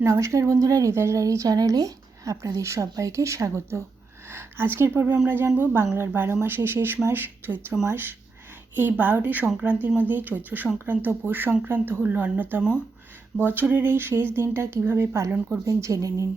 নমস্কার বন্ধুরা রিতাজ ডায়েরি চ্যানেলে আপনাদের সবাইকে স্বাগত। আজকের পর্বে আমরা জানব বাংলার বারো মাসের শেষ মাস, চৈত্র মাস। এই বারোটি সংক্রান্তির মধ্যে চৈত্র সংক্রান্ত, পৌষ সংক্রান্ত হল অন্যতম। বছরের এই শেষ দিনটা কীভাবে পালন করবেন জেনে নিন।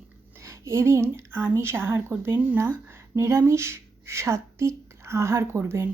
এদিন আমিষ আহার করবেন না, নিরামিষ, সাত্ত্বিক আহার করবেন।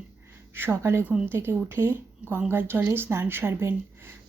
সকালে ঘুম থেকে উঠে গঙ্গার জলে স্নান সারবেন।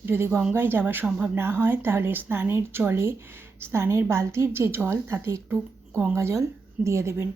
যদি গঙ্গায় যাওয়া সম্ভব না হয়, তাহলে স্নানের জলে, স্নানের বালতির যে জল, তাতে একটু গঙ্গা জল দিয়ে দেবেন।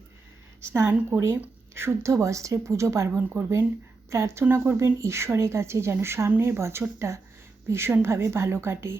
স্নান করে শুদ্ধ বস্ত্রে পুজো পার্বণ করবেন। প্রার্থনা করবেন, ঈশ্বরের কাছে যেন সামনের বছরটা ভীষণভাবে ভালো কাটে।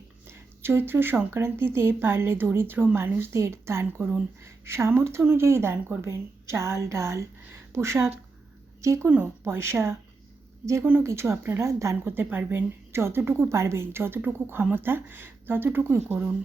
চৈত্র সংক্রান্তিতে পারলে দরিদ্র মানুষদের দান করুন। সামর্থ্য অনুযায়ী দান করবেন। চাল, ডাল, পোশাক যে কোনো পয়সা যে কোনো কিছু আপনারা দান করতে পারবেন। যতটুকু পারবেন, যতটুকু ক্ষমতা, ততটুকুই করুন।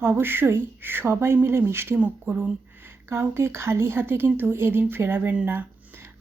অবশ্যই সবাই মিলে মিষ্টি মুখ করুন। কাউকে খালি হাতে কিন্তু এদিন ফেরাবেন না।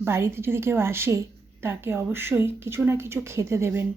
বাড়িতে যদি কেউ আসে, তাকে অবশ্যই কিছু না কিছু খেতে দেবেন।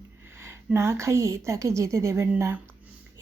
না খাইয়ে তাকে যেতে দেবেন না।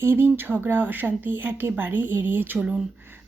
এই দিন ঝগড়া, অশান্তি একেবারেই এড়িয়ে চলুন।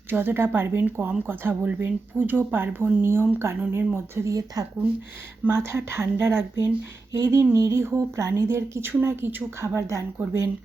যতটা পারবেন কম কথা বলবেন। পুজো, পার্বণ, নিয়ম, কানুনের মধ্য দিয়ে থাকুন। মাথা ঠান্ডা রাখবেন। এই দিন নিরীহ প্রাণীদের কিছু না কিছু খাবার দান করবেন।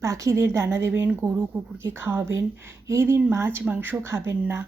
পাখিদের দানা দেবেন, গরু, কুকুরকে খাওয়াবেন। এই দিন মাছ, মাংস খাবেন না।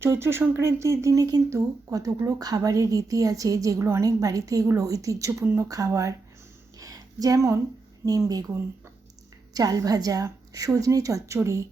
চৈত্র সংক্রান্তির দিনে কিন্তু কতগুলো খাবারের রীতি আছে, যেগুলো অনেক বাড়িতে এগুলো ঐতিহ্যপূর্ণ খাবার। যেমন, নিম বেগুন, চাল ভাজা, সজনে চচ্চড়ি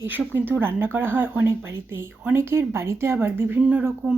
এসব কিন্তু রান্না করা হয় অনেক বাড়িতেই। অনেকের বাড়িতে আবার বিভিন্ন রকম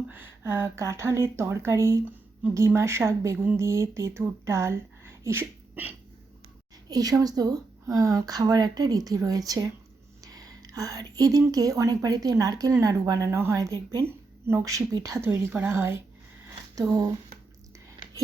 কাঁঠালের তরকারি গিমা শাক, বেগুন দিয়ে, তেঁতুর ডাল এইসব এই সমস্ত খাওয়ার একটা রীতি রয়েছে। আর এদিনকে অনেক বাড়িতে নারকেল নাড়ু বানানো হয়, দেখবেন? নকশি পিঠা তৈরি করা হয়। তো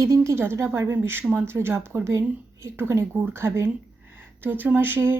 এদিনকে যতটা পারবেন বিষ্ণু মন্ত্র জপ করবেন, একটুখানি গুড় খাবেন। চৈত্র মাসের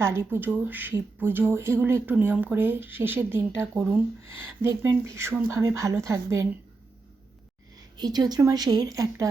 কালী পুজো, শিব পুজো, এগুলো একটু নিয়ম করে শেষের দিনটা করুন। দেখবেন ভীষণভাবে ভালো থাকবেন। এই চৈত্র মাসের একটা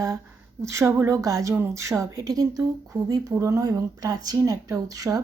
উৎসব হলো গাজন উৎসব। এটা কিন্তু খুবই পুরনো এবং প্রাচীন একটা উৎসব।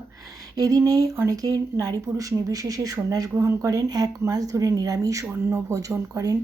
এদিনে অনেকে নারী পুরুষ নির্বিশেষে সন্ন্যাস গ্রহণ করেন, এক মাস ধরে নিরামিষ অন্ন ভোজন করেন।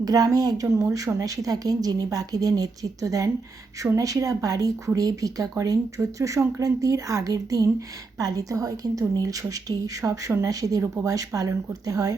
গ্রামে একজন মূল সন্ন্যাসী থাকেন যিনি বাকিদের নেতৃত্ব দেন। সন্ন্যাসীরা বাড়ি ঘুরে ভিক্ষা করেন। চৈত্র সংক্রান্তির আগের দিন পালিত হয় কিন্তু নীল ষষ্ঠী। সব সন্ন্যাসীদের উপবাস পালন করতে হয়।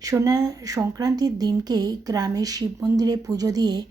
সোনা সংক্রান্তির দিনকে গ্রামের শিব মন্দিরে পুজো দিয়ে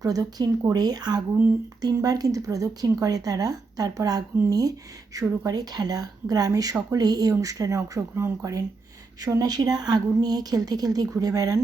প্রদক্ষিণ করে আগুন, তিনবার কিন্তু প্রদক্ষিণ করে তারা। তারপর আগুন নিয়ে শুরু করে খেলা। গ্রামের সকলেই এই অনুষ্ঠানে অংশগ্রহণ করেন। সন্ন্যাসীরা আগুন নিয়ে খেলতে খেলতে ঘুরে বেড়ান।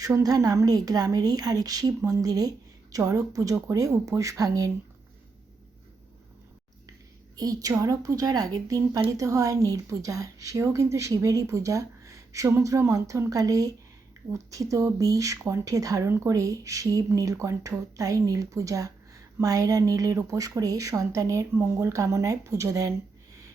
সন্ধ্যা নামলে গ্রামেরই আরেক শিব মন্দিরে চড়ক পুজো করে উপোস ভাঙেন। এই চড়ক পূজার আগের দিন পালিত হয় নীল পূজা। সেও কিন্তু শিবেরই পূজা। সমুদ্র মন্থনকালে উত্থিত বিষ কণ্ঠে ধারণ করে শিব নীলকণ্ঠ, তাই নীল পূজা। মায়েরা নীলের উপোস করে সন্তানের মঙ্গল কামনায় পুজো দেন।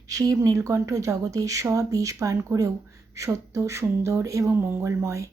শিব নীলকণ্ঠ জগতের সব বিষ পান করেও সত্য, সুন্দর এবং মঙ্গলময়।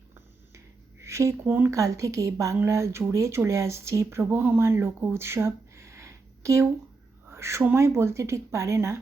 সেই কোন কাল থেকে বাংলা জুড়ে চলে আসছে প্রবহমান লোক উৎসব? কেউ সময় বলতে ঠিক পারে না।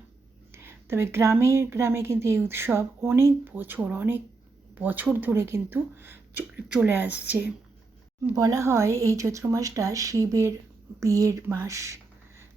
তবে গ্রামে গ্রামে কিন্তু এই উৎসব অনেক বছর অনেক বছর ধরে কিন্তু চলে আসছে। বলা হয় এই চৈত্র মাসটা শিবের বিয়ের মাস।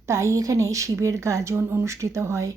তাই এখানে শিবের গাজন অনুষ্ঠিত হয়।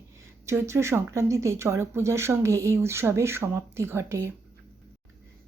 চৈত্র সংক্রান্তিতে চড়ক পূজার সঙ্গে এই উৎসবের সমাপ্তি ঘটে।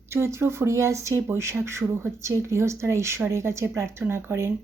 চৈত্র ফুরিয়ে আসছে, বৈশাখ শুরু হচ্ছে, গৃহস্থরা ঈশ্বরের কাছে প্রার্থনা করেন।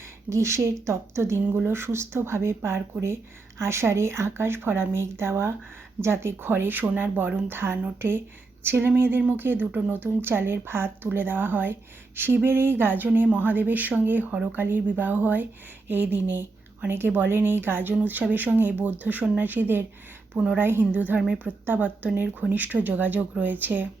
গ্রীষ্মের তপ্ত দিনগুলো সুস্থভাবে পার করে আষাঢ়ে আকাশ ভরা মেঘ দেওয়া, যাতে ঘরে সোনার বরণ ধান ওঠে। ছেলে মেয়েদের মুখে দুটো নতুন চালের ভাত তুলে দেওয়া হয়। শিবের এই গাজনে মহাদেবের সঙ্গে হরকালীর বিবাহ হয় এই দিনে। অনেকে বলেন এই গাজন উৎসবের সঙ্গে বৌদ্ধ সন্ন্যাসীদের পুনরায় হিন্দু ধর্মের প্রত্যাবর্তনের ঘনিষ্ঠ যোগাযোগ রয়েছে।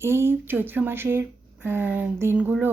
এই চৈত্র মাসের দিনগুলো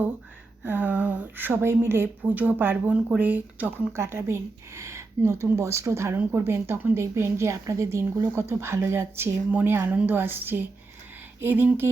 সবাই মিলে পুজো, পার্বণ করে যখন কাটাবেন, নতুন বস্ত্র ধারণ করবেন, তখন দেখবেন যে আপনাদের দিনগুলো কত ভালো যাচ্ছে, মনে আনন্দ আসছে। এই দিনকে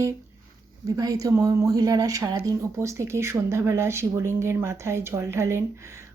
বিবাহিত মহিলারা সারাদিন উপোস থেকে সন্ধ্যাবেলা শিবলিঙ্গের মাথায় জল ঢালেন।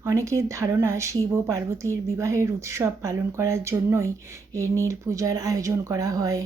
অনেকের ধারণা শিব ও পার্বতীর বিবাহের উৎসব পালন করার জন্যই এই নীল পূজার আয়োজন করা হয়।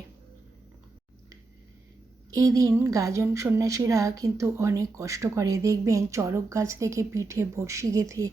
এই দিন গাজন সন্ন্যাসীরা কিন্তু অনেক কষ্ট করে। দেখবেন চড়ক গাছ থেকে পিঠে বড়শি গেঁথে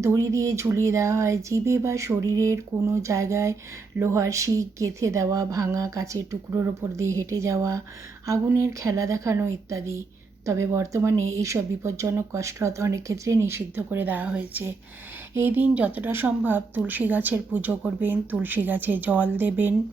দড়ি দিয়ে ঝুলিয়ে দেওয়া হয়। জিভে বা শরীরের কোনো জায়গায় লোহার শিক গেঁথে দেওয়া, ভাঙা কাচের টুকরোর ওপর দিয়ে হেঁটে যাওয়া, আগুনের খেলা দেখানো ইত্যাদি। তবে বর্তমানে এইসব বিপজ্জনক কসরত অনেক ক্ষেত্রে নিষিদ্ধ করে দেওয়া হয়েছে। এই দিন যতটা সম্ভব তুলসী গাছের পুজো করবেন, তুলসী গাছে জল দেবেন।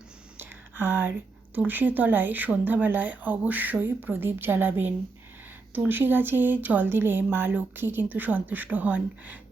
আর তুলসীর তলায় সন্ধ্যাবেলায় অবশ্যই প্রদীপ জ্বালাবেন। তুলসী গাছে জল দিলে মা লক্ষ্মী কিন্তু সন্তুষ্ট হন।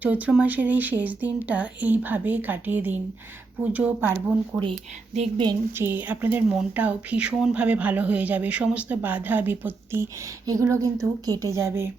চৈত্র মাসের এই শেষ দিনটা এইভাবে কাটিয়ে দিন। পুজো, পার্বণ করে দেখবেন যে আপনাদের মনটাও ভীষণভাবে ভালো হয়ে যাবে। সমস্ত বাধা, বিপত্তি এগুলো কিন্তু কেটে যাবে।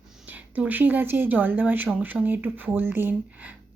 তুলসী গাছে জল দেওয়ার সঙ্গে সঙ্গে একটু ফুল দিন,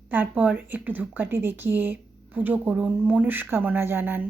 তারপর একটু ধূপকাঠি দেখিয়ে পুজো করুন, মনস্কামনা জানান।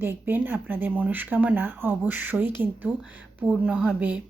দেখবেন আপনাদের মনস্কামনা অবশ্যই কিন্তু পূর্ণ হবে।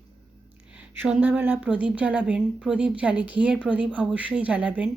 সন্ধ্যাবেলা প্রদীপ জ্বালাবেন, প্রদীপ জ্বালি, ঘিয়ের প্রদীপ অবশ্যই জ্বালাবেন,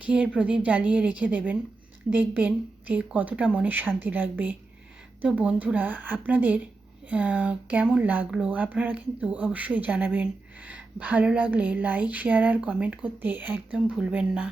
ঘিয়ের প্রদীপ জ্বালিয়ে রেখে দেবেন। দেখবেন যে কতটা মনে শান্তি লাগবে। তো বন্ধুরা, আপনাদের কেমন লাগল আপনারা কিন্তু অবশ্যই জানাবেন। ভালো লাগলে লাইক, শেয়ার আর কমেন্ট করতে একদম ভুলবেন না।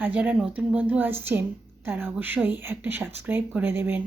আর যারা নতুন বন্ধু আসছেন তারা অবশ্যই একটা সাবস্ক্রাইব করে দেবেন।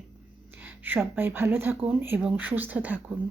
সবাই ভালো থাকুন এবং সুস্থ থাকুন।